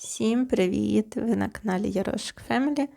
Всім привіт! Ви на каналі Ярошик Фемілі.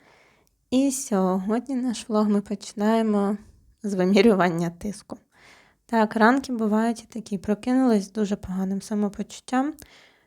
І сьогодні наш влог ми починаємо з вимірювання тиску. Так, ранки бувають і такі. Прокинулась з дуже поганим самопочуттям.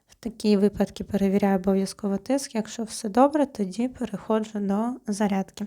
В такі випадки перевіряю обов'язково тиск. Якщо все добре, тоді переходжу до зарядки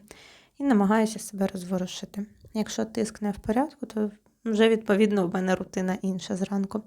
і намагаюся себе розворушити. Якщо тиск не в порядку, то вже відповідно в мене рутина інша зранку.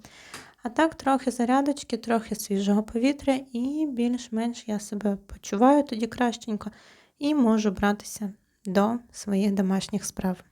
А так, трохи зарядочки, трохи свіжого повітря, і більш-менш я себе почуваю тоді кращенько і можу братися до своїх домашніх справ.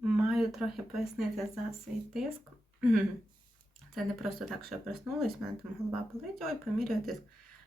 Маю трохи пояснити за свій тиск. Це не просто так, що я проснулась, в мене там голова болить, ой, поміряю тиск.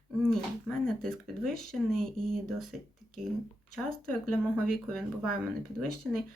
Ні, в мене тиск підвищений і досить такий часто, як для мого віку, він буває в мене підвищений.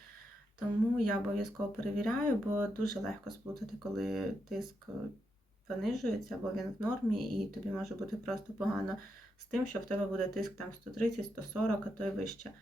Тому я обов'язково перевіряю, бо дуже легко сплутати, коли тиск понижується або він в нормі, і тобі може бути просто погано з тим, що в тебе буде тиск там 130, 140, а то й вище.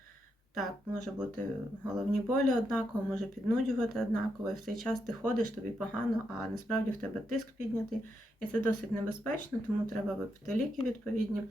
Так, може бути головні болі однаково, може піднудювати однаково, і в цей час ти ходиш, тобі погано, а насправді в тебе тиск піднятий. І це досить небезпечно, тому треба випити ліки відповідні.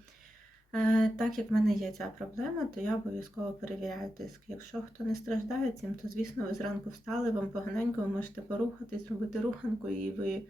Е, Так як в мене є ця проблема, то я обов'язково перевіряю тиск. Якщо хто не страждає цим, то звісно ви зранку встали, вам поганенько, ви можете порухатись, зробити руханку, і ви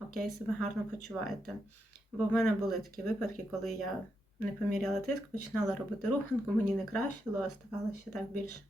окей, себе гарно почуваєте. Бо в мене були такі випадки, коли я не поміряла тиск, починала робити руханку, мені не кращило, а ставало так більш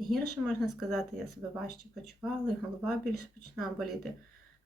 гірше, можна сказати. Я себе важче почувала, і голова більше починала боліти.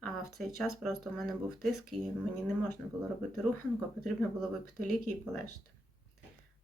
А в цей час просто в мене був тиск, і мені не можна було робити руханку, а потрібно було випити ліки і полежати.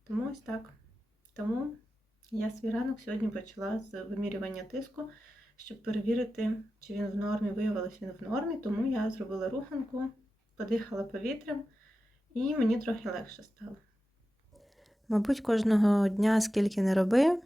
Тому ось так. Тому я свій ранок сьогодні почала з вимірювання тиску, щоб перевірити, чи він в нормі, виявилось він в нормі, тому я зробила руханку, подихала повітрям, і мені трохи легше стало. Мабуть, кожного дня, скільки не роби,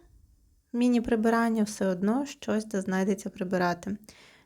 міні-прибирання, все одно щось де знайдеться прибирати.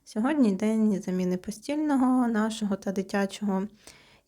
Сьогодні день заміни постільного нашого та дитячого.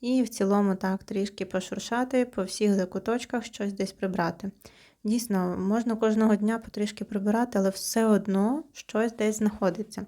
І в цілому так трішки пошуршати по всіх закуточках щось десь прибрати. Дійсно, можна кожного дня потрішки прибирати, але все одно щось десь знаходиться.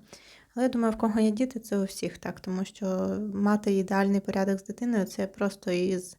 Але я думаю, в кого є діти, це у всіх так, тому що мати ідеальний порядок з дитиною це просто із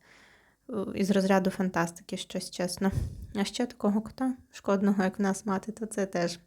із розряду фантастики, щось чесно. А ще такого кота шкодного, як в нас мати, то це теж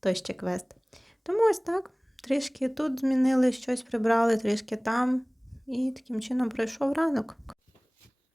той ще квест. Тому ось так. Трішки тут змінили, щось прибрали, трішки там. І таким чином пройшов ранок.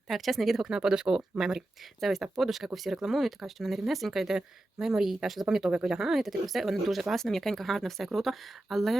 Так, чесний відгук на подушку Memory. Це ось та подушка, яку всі рекламують, така, що вона рівнесенька, йде Memory, та що запам'ятовує, ви лягаєте, типу все, вона дуже класна, м'якенька, гарна, все круто. Але,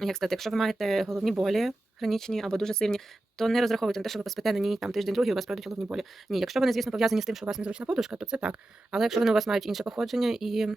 як сказати, якщо ви маєте головні болі хронічні або дуже сильні, то не розраховуйте на те, що ви поспите на ній там тиждень другий, у вас пройдуть головні болі. Ні, якщо вони, звісно, пов'язані з тим, що у вас незручна подушка, то це так. Але якщо вони у вас мають інше походження і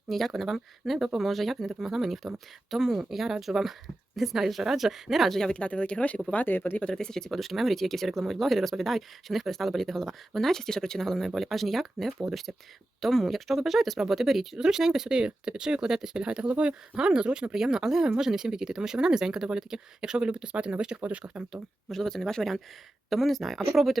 ніяк вона вам не допоможе, як не допомогла мені в тому. Тому я раджу вам, не знаю, що раджу, не раджу я викидати великі гроші, купувати по 2-3 тисячі ці подушки меморі, ті, які всі рекламують блогери, розповідають, що в них перестала боліти голова. Бо найчастіша причина головної болі аж ніяк не в подушці. Тому, якщо ви бажаєте спробувати, беріть зручненько сюди це під шию кладете, спілягаєте головою, гарно, зручно, приємно, але може не всім підійти, тому що вона низенька доволі таки. Якщо ви любите спати на вищих подушках, там то можливо це не ваш варіант. Тому не знаю. Або пробуйте,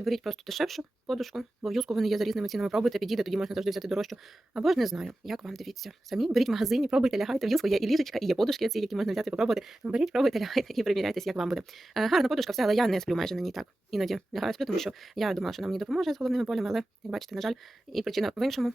беріть просто дешевшу подушку, бо в юску вони є за різними цінами. Пробуйте, підійде, тоді можна завжди взяти дорожчу. Або ж не знаю, як вам дивіться. Самі беріть в магазині, пробуйте, лягайте в юску, є і ліжечка, і є подушки, ці, які можна взяти, попробувати. Беріть, пробуйте, лягайте і приміряйтесь, як вам буде. Е, гарна подушка, все, але я не сплю майже на ній так. Іноді лягаю сплю, тому що я думала, що вона мені допоможе з головними болями, але як бачите, на жаль, і причина в іншому.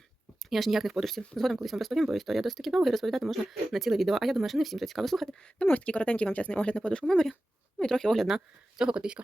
Я ж ніяк не в подушці. Згодом колись вам розповім, бо історія досить таки довга, і розповідати можна на ціле відео. А я думаю, що не всім це цікаво слухати. Тому ось такий коротенький вам чесний огляд на подушку меморі. Ну і трохи огляд на цього котиська.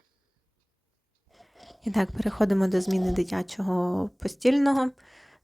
І так, переходимо до зміни дитячого постільного.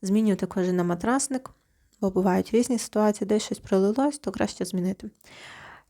Змінюю також на матрасник, бо бувають різні ситуації, де щось пролилось, то краще змінити.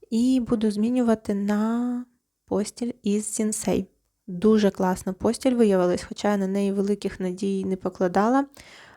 І буду змінювати на постіль із сінсей. Дуже класна постіль виявилась, хоча я на неї великих надій не покладала.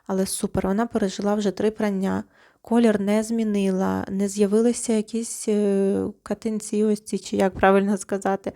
Але супер, вона пережила вже три прання. Колір не змінила, не з'явилися якісь е, катинці, ось ці, чи як правильно сказати.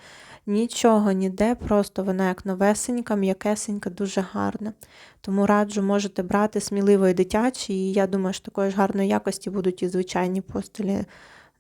Нічого ніде, просто вона як новесенька, м'якесенька, дуже гарна. Тому раджу, можете брати сміливо і дитячі, і я думаю, що такої ж гарної якості будуть і звичайні постелі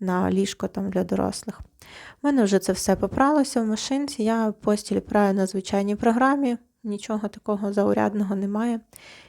на ліжко там для дорослих. У мене вже це все попралося в машинці. Я постіль праю на звичайній програмі, нічого такого заурядного немає.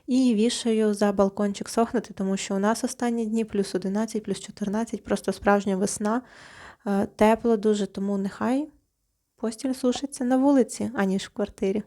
І вішаю за балкончик сохнути, тому що у нас останні дні плюс 11, плюс 14, просто справжня весна, е, тепло дуже, тому нехай постіль сушиться на вулиці, аніж в квартирі.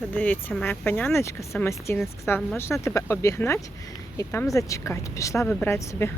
Подивіться, моя паняночка самостійно сказала, можна тебе обігнати і там зачекати. Пішла вибрати собі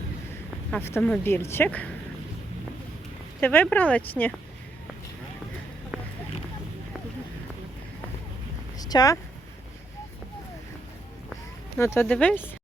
автомобільчик. Ти вибрала чи ні? Що? Ну то дивись.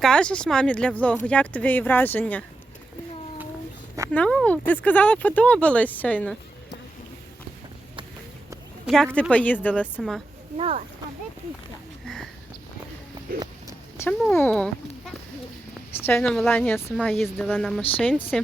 Кажеш мамі для влогу, як тобі її враження? Ну, ти сказала, подобалось щойно. Як ти поїздила сама? Ну, що? Чому? Щойно Меланія сама їздила на машинці,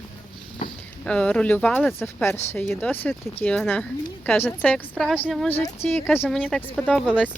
е, рулювала, це вперше її досвід такий. Вона каже, це як в справжньому житті. Каже, мені так сподобалось.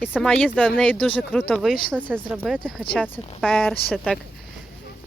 І сама їздила, в неї дуже круто вийшло це зробити, хоча це вперше так.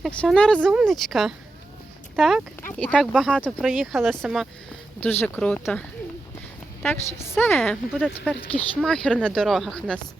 Якщо вона розумничка, так? І так багато проїхала сама дуже круто. Так що все, буде тепер такий шмахер на дорогах в нас.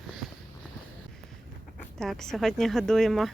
Так, сьогодні годуємо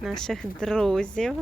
наших друзів.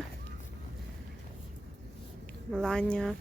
Меланія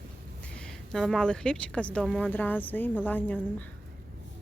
наламали хлібчика з дому одразу, і Меланія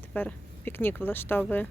тепер пікнік влаштовує.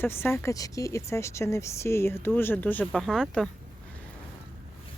Це все качки, і це ще не всі. Їх дуже-дуже багато.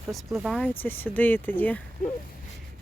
Поспливаються сюди і тоді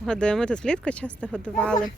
годуємо. Ми тут влітку часто годували.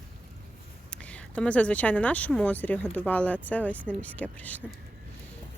То ми зазвичай на нашому озері годували, а це ось на міське прийшли.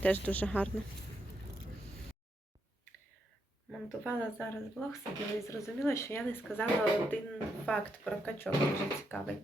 Теж дуже гарно. Монтувала зараз блог собі і зрозуміла, що я не сказала один факт про качок, дуже цікавий.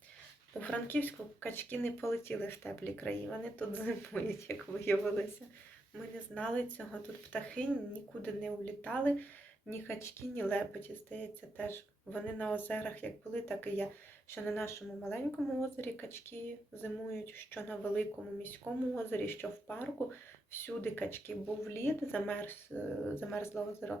У Франківську качки не полетіли в теплі краї, вони тут зимують, як виявилося. Ми не знали цього. Тут птахи нікуди не улітали, ні качки, ні лепеті. Здається, теж вони на озерах як були, так і є. Що на нашому маленькому озері качки зимують, що на великому міському озері, що в парку. Всюди качки був лід, замерз, е, замерзло озеро.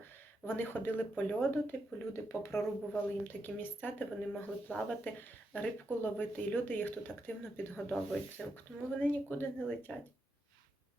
Вони ходили по льоду, типу люди попрорубували їм такі місця, де вони могли плавати, рибку ловити, і люди їх тут активно підгодовують взимку, тому вони нікуди не летять.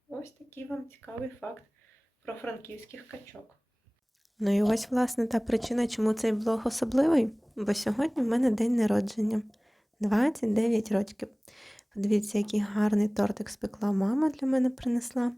Ось такий вам цікавий факт про франківських качок. Ну і ось, власне, та причина, чому цей блог особливий, бо сьогодні в мене день народження 29 років. Подивіться, який гарний тортик спекла мама для мене принесла.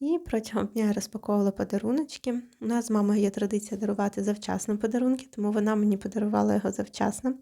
І протягом дня я розпаковувала подаруночки. У нас з мамою є традиція дарувати завчасно подарунки, тому вона мені подарувала його завчасно.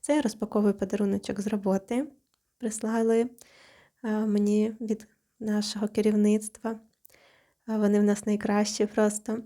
Це я розпаковую подаруночок з роботи. Прислали мені від нашого керівництва. Вони в нас найкращі просто.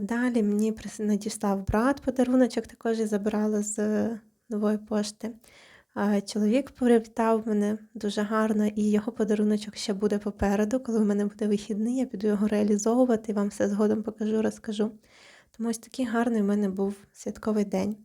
Далі мені надіслав брат подаруночок, також я забирала з е, нової пошти. Чоловік привітав мене дуже гарно, і його подаруночок ще буде попереду. Коли в мене буде вихідний, я піду його реалізовувати і вам все згодом покажу, розкажу. Тому ось такий гарний в мене був святковий день.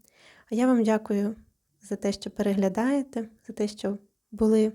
А я вам дякую за те, що переглядаєте, за те, що були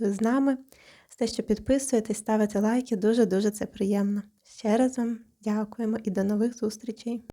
з нами, за те, що підписуєтесь, ставите лайки. Дуже-дуже це приємно. Ще раз вам дякуємо і до нових зустрічей!